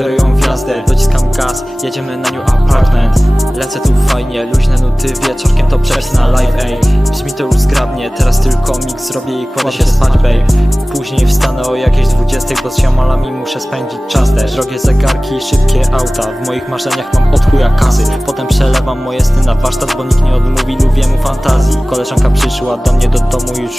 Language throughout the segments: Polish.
biorę ją w jazdę Dociskam gaz, jedziemy na new apartment. Lecę tu fajnie, luźne nuty Wieczorkiem to przepis na live, ej. Brzmi to już zgrabnie, teraz tylko mix zrobię i kładę się spać, babe. Później wstanę o jakieś 20 Bo z ziomalami muszę spędzić czas też. Drogie zegarki, szybkie auta W moich marzeniach mam od chuja kasy. Potem przelewam moje sny na warsztat Bo nikt nie odmówi lubiemu fantazji. Koleżanka przyszła do mnie do domu i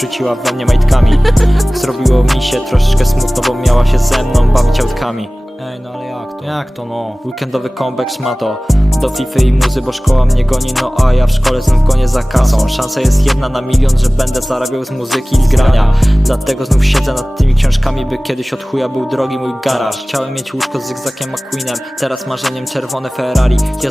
rzuciła we mnie majtkami. Zrobiło mi się troszeczkę smutno Bo miała się ze mną bawić autkami Ej, no ale jak to? Jak to no? Weekendowy comeback szmato Do FIFA i muzy, bo szkoła mnie goni No a ja w szkole znów gonię za kasą. Szansa jest jedna na milion, że będę zarabiał z muzyki i z grania. Dlatego znów siedzę nad tymi książkami By kiedyś od chuja był drogi mój garaż. Chciałem mieć łóżko z zygzakiem McQueenem Teraz marzeniem czerwone Ferrari. Ja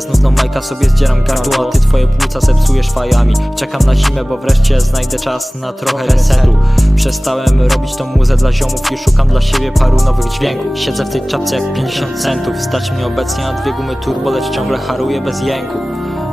znów do Majka sobie zdzieram gardło A ty twoje płuca zepsujesz fajami. Czekam na zimę, bo wreszcie znajdę czas na trochę resetu. Przestałem robić tą muzę dla ziomów I szukam dla siebie paru nowych dźwięków. Siedzę w tej czapce jak 50 centów Stać mi obecnie na dwie gumy turbo Lecz ciągle haruję bez jęku.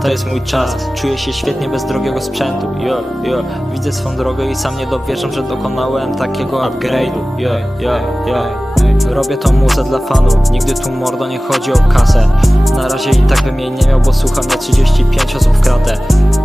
To jest mój czas, czuję się świetnie bez drogiego sprzętu. Yo, yo, widzę swą drogę i sam nie dowierzam, że dokonałem takiego upgrade'u. Yo, yo, yo Robię tą muzę dla fanów, nigdy tu mordo nie chodzi o kasę. Na razie i tak bym jej nie miał, bo słucha mnie 35 osób w kratę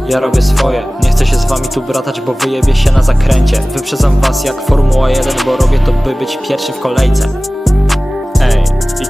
Ja robię swoje, nie chcę się z wami tu bratać, bo wyjebie się na zakręcie. Wyprzedzam was jak Formuła 1, bo robię to by być pierwszy w kolejce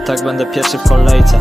tak będę pierwszy w kolejce.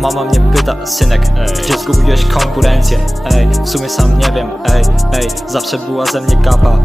Mama mnie pyta, synek, ej, gdzie zgubiłeś konkurencję? Ej, w sumie sam nie wiem, ej, ej, zawsze była ze mnie gapa.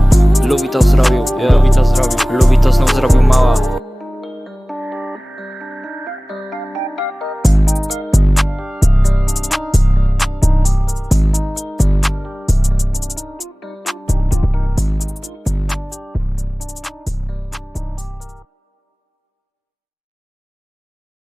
Lubi to zrobił, lubi to zrobił, lubi to znów zrobił mała